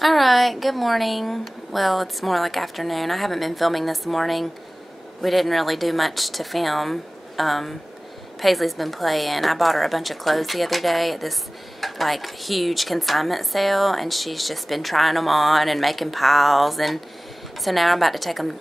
Alright, good morning. Well, it's more like afternoon. I haven't been filming this morning. We didn't really do much to film. Um, Paisley's been playing. I bought her a bunch of clothes the other day at this like huge consignment sale and she's just been trying them on and making piles and so now I'm about to take them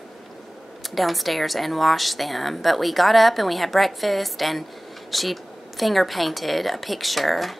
downstairs and wash them. But we got up and we had breakfast and she finger painted a picture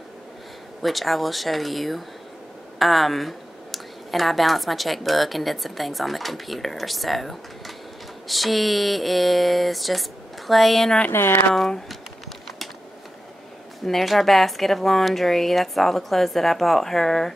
which I will show you. Um, and I balanced my checkbook and did some things on the computer. So she is just playing right now. And there's our basket of laundry. That's all the clothes that I bought her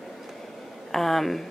um,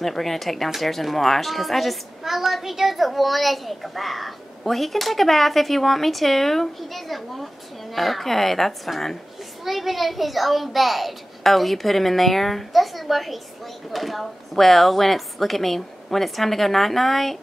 that we're going to take downstairs and wash. Because I just... My love, he doesn't want to take a bath. Well, he can take a bath if you want me to. He doesn't want to now. Okay, that's fine. He's sleeping in his own bed. Oh, you put him in there? This is where he sleeps. Well, when it's, look at me, when it's time to go night-night,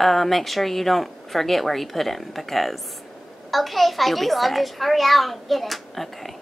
uh, make sure you don't forget where you put him because, Okay, if I do, I'll just hurry out and get him. okay.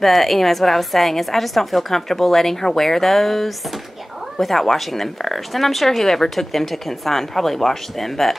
But anyways, what I was saying is I just don't feel comfortable letting her wear those Yeah. without washing them first. And I'm sure whoever took them to consign probably washed them, but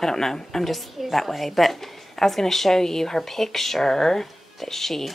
I don't know. I'm just that way. But I was going to show you her picture that she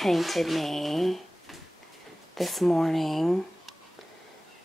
painted me this morning.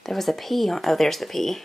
There was a P on, oh, there's the P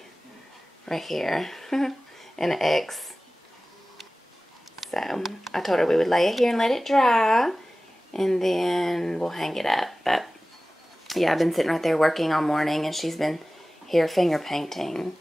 right here, and an X. So I told her we would lay it here and let it dry, and then we'll hang it up. But yeah, I've been sitting right there working all morning, and she's been here finger painting.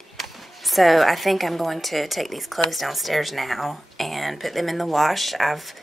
So I think I'm going to take these clothes downstairs now and put them in the wash. I've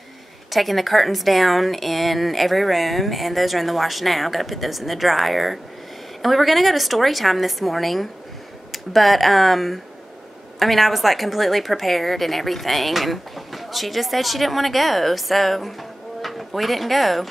taken the curtains down in every room, and those are in the wash now. I've got to put those in the dryer. And we were going to go to story time this morning, but um, I mean, I was like completely prepared and everything, and she just said she didn't want to go, so we didn't go.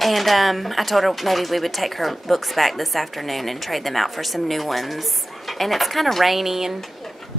And um, I told her maybe we would take her books back this afternoon and trade them out for some new ones. And it's kind of rainy and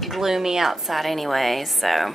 gloomy outside anyway, so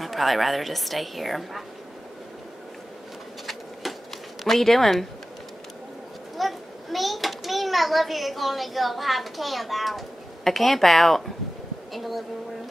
I'd probably rather just stay here. What are you doing? Look, me, me and my lovey are going to go have a camp out A camp out. in the living room.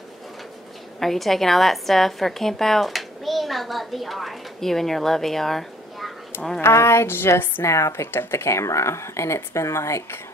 Are you taking all that stuff for camp out? Me and my lovey are. You and your lovey are. Yeah. All right. I just now picked up the camera, and it's been like,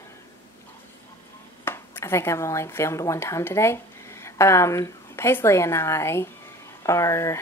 I think I've only filmed one time today. Um, Paisley and I are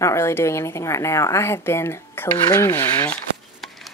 not really doing anything right now. I have been cleaning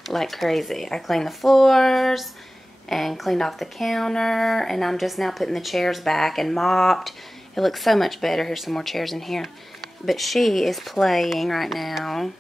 like crazy. I cleaned the floors and cleaned off the counter, and I'm just now putting the chairs back and mopped. It looks so much better. Here's some more chairs in here. But she is playing right now.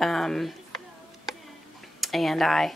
Um, and I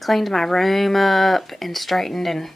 cleaned my room up and straightened and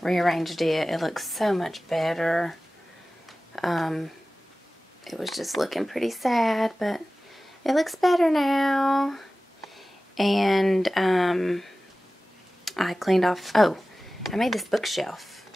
rearranged it. It looks so much better. Um, it was just looking pretty sad, but it looks better now. And um, I cleaned off, oh, I made this bookshelf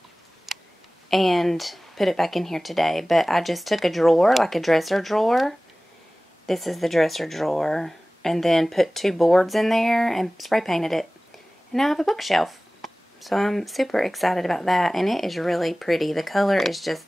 and put it back in here today. But I just took a drawer, like a dresser drawer. This is the dresser drawer. And then put two boards in there and spray painted it. And now I have a bookshelf. So I'm super excited about that. And it is really pretty. The color is just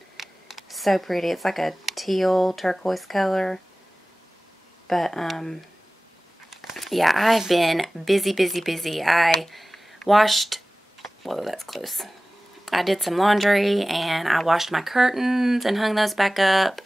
so pretty. It's like a teal turquoise color. But, um, yeah, I've been busy, busy, busy. I washed, whoa, that's close. I did some laundry and I washed my curtains and hung those back up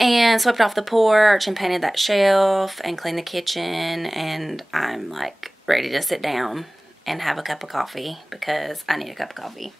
and swept off the porch and painted that shelf and cleaned the kitchen and I'm like ready to sit down and have a cup of coffee because I need a cup of coffee.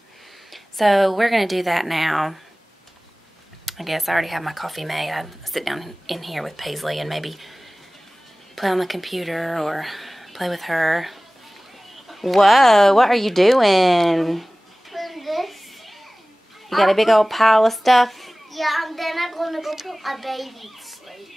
So we're going to do that now. I guess I already have my coffee made. I'd sit down in here with Paisley and maybe play on the computer or play with her. Whoa, what are you doing? Put this. You got a big old pile of stuff? Yeah, and then I'm going to go put my baby to sleep.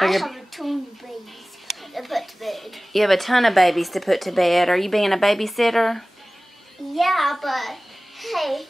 I have a ton of babies to put to bed. You have a ton of babies to put to bed. Are you being a babysitter? Yeah, but hey,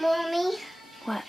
mommy, What?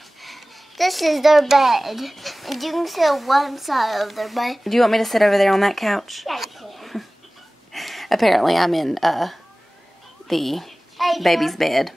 This is their bed, and you can sit on one side of their bed. Do you want me to sit over there on that couch? Yeah, you can. Apparently, I'm in uh, the Hey, baby's bed.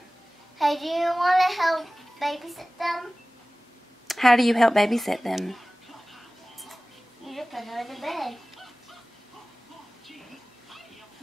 Hey, do you want to help babysit them? How do you help babysit them? You just put them in the bed.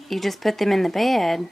You just put them in the bed.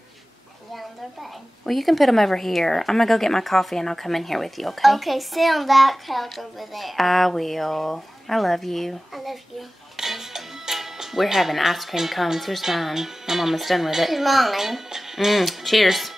Yeah, on their bed. Well, you can put them over here. I'm gonna go get my coffee and I'll come in here with you, okay? Okay, sit on that couch over there. I will. I love you. I love you. We're having ice cream cones. Here's mine. I'm almost done with it. Here's mine. Mmm, cheers.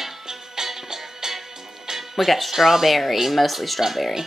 we got strawberry, mostly strawberry.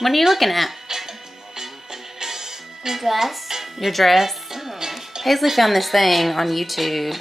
What are you looking at? Your dress. Your dress? Mm. Paisley found this thing on YouTube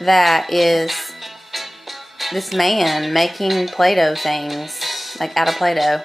that is this man making Play-Doh things, like out of Play-Doh.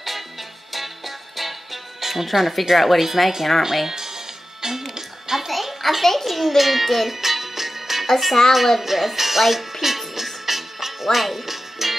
We're trying to figure out what he's making, aren't we? I think I think he did a salad with like pizzas. Like.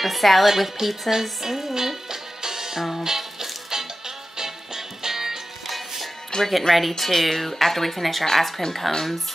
A salad with pizzas. Mm-hmm. Um, we're getting ready to, after we finish our ice cream cones,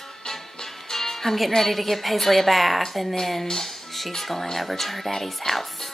I'm getting ready to give Paisley a bath and then she's going over to her daddy's house.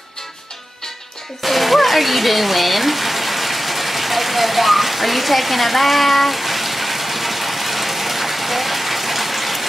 What are you doing? Are you taking a bath?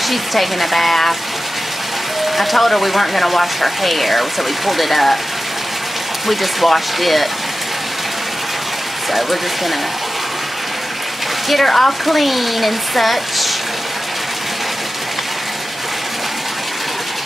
She's taking a bath. I told her we weren't going to wash her hair, so we pulled it up. We just washed it. So we're just going to get her all clean and such.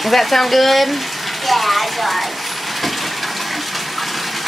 Does that sound good? Yeah, I got.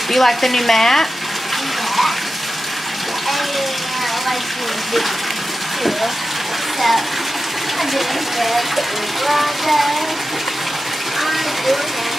Do you like the new mat? Yeah. And I like you too. So I'm doing good. Brother. It. I'm doing it.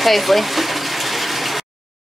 Paisley,